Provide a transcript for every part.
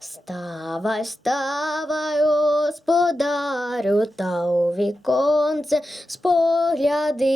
Вставай, вставай, господарю, та у віконце спогляди.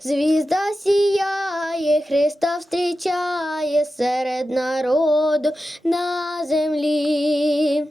Звізда сіяє, Христа встрічає серед народу на землі.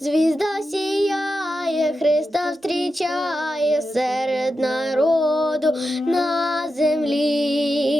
Звізда сіяє, Христа встрічає серед народу на землі.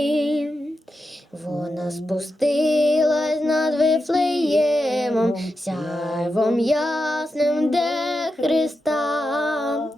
Вона спустилась над Вифлеємом, сяйвом ясним, де Христа.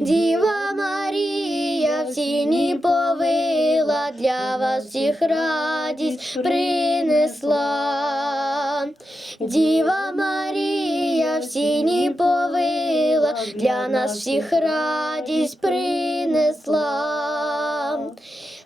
Діва Марія в сіні повила, для вас всіх радість принесла. Діва Марія в сіні повила, для нас всіх радість принесла.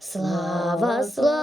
Слава, слава,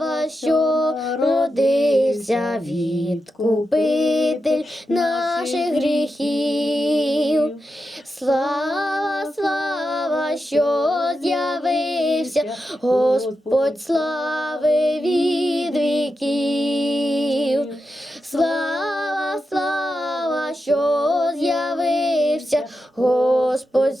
родився відкупитель наших гріхів. Слава, слава, що з'явився, Господь слави від віків. Слава, слава, що з'явився, Господь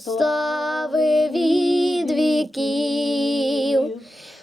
слави від віків.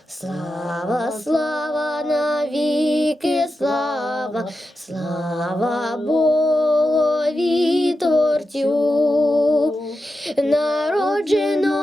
Слава, слава навіки, слава, слава Богові Творцю, народженому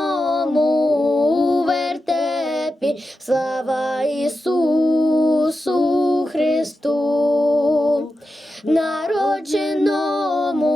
вертепі, слава Ісусу Христу, народженому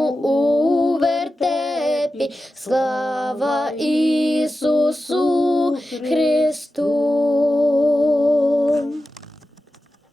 у вертепі, слава Ісусу Христу.